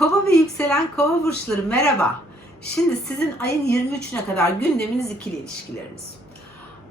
Kova ve yükselen kova burçları merhaba. Şimdi sizin ayın 23'üne kadar gündeminiz ikili ilişkileriniz.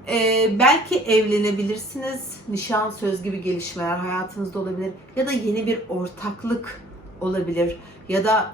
Ee, belki evlenebilirsiniz, nişan söz gibi gelişmeler hayatınızda olabilir ya da yeni bir ortaklık olabilir ya da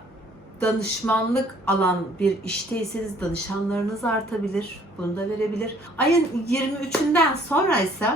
danışmanlık alan bir işteyseniz danışanlarınız artabilir. Bunu da verebilir. Ayın 23'ünden sonra ise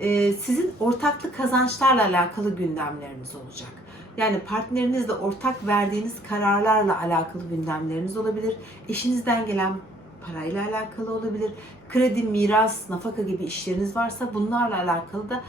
e, sizin ortaklı kazançlarla alakalı gündemleriniz olacak. Yani partnerinizle ortak verdiğiniz kararlarla alakalı gündemleriniz olabilir. Eşinizden gelen parayla alakalı olabilir. Kredi, miras, nafaka gibi işleriniz varsa bunlarla alakalı da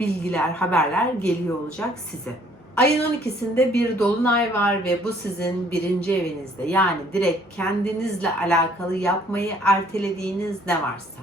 bilgiler, haberler geliyor olacak size. Ayın 12'sinde bir dolunay var ve bu sizin birinci evinizde. Yani direkt kendinizle alakalı yapmayı ertelediğiniz ne varsa,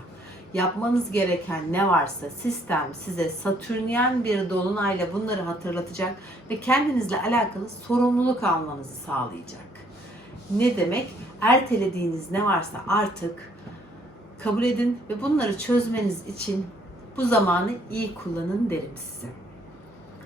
yapmanız gereken ne varsa sistem size satürnyen bir dolunayla bunları hatırlatacak ve kendinizle alakalı sorumluluk almanızı sağlayacak. Ne demek? Ertelediğiniz ne varsa artık kabul edin ve bunları çözmeniz için bu zamanı iyi kullanın derim size.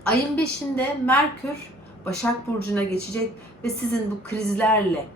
Ayın 5'inde Merkür Başak Burcu'na geçecek ve sizin bu krizlerle,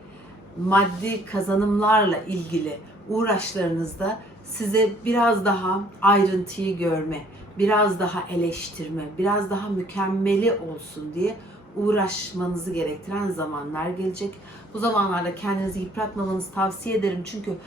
maddi kazanımlarla ilgili uğraşlarınızda size biraz daha ayrıntıyı görme, biraz daha eleştirme, biraz daha mükemmeli olsun diye uğraşmanızı gerektiren zamanlar gelecek. Bu zamanlarda kendinizi yıpratmamanızı tavsiye ederim. Çünkü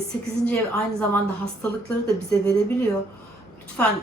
8. ev aynı zamanda hastalıkları da bize verebiliyor. Lütfen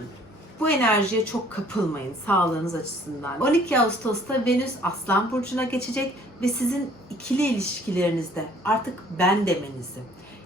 bu enerjiye çok kapılmayın sağlığınız açısından. 12 Ağustos'ta Venüs Aslan Burcu'na geçecek ve sizin ikili ilişkilerinizde artık ben demenizi,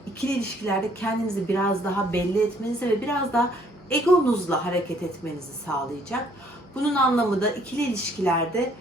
ikili ilişkilerde kendinizi biraz daha belli etmenizi ve biraz daha egonuzla hareket etmenizi sağlayacak. Bunun anlamı da ikili ilişkilerde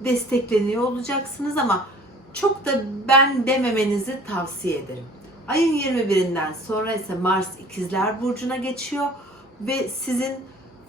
destekleniyor olacaksınız ama çok da ben dememenizi tavsiye ederim. Ayın 21'inden sonra ise Mars İkizler Burcu'na geçiyor ve sizin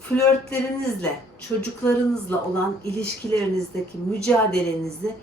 flörtlerinizle, çocuklarınızla olan ilişkilerinizdeki mücadelenizde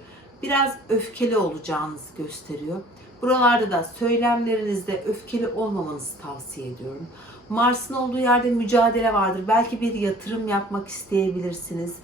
biraz öfkeli olacağınızı gösteriyor. Buralarda da söylemlerinizde öfkeli olmamanızı tavsiye ediyorum. Mars'ın olduğu yerde mücadele vardır. Belki bir yatırım yapmak isteyebilirsiniz.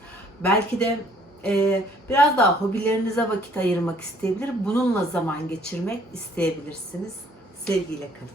Belki de e, biraz daha hobilerinize vakit ayırmak isteyebilir. Bununla zaman geçirmek isteyebilirsiniz. Sevgiyle kalın.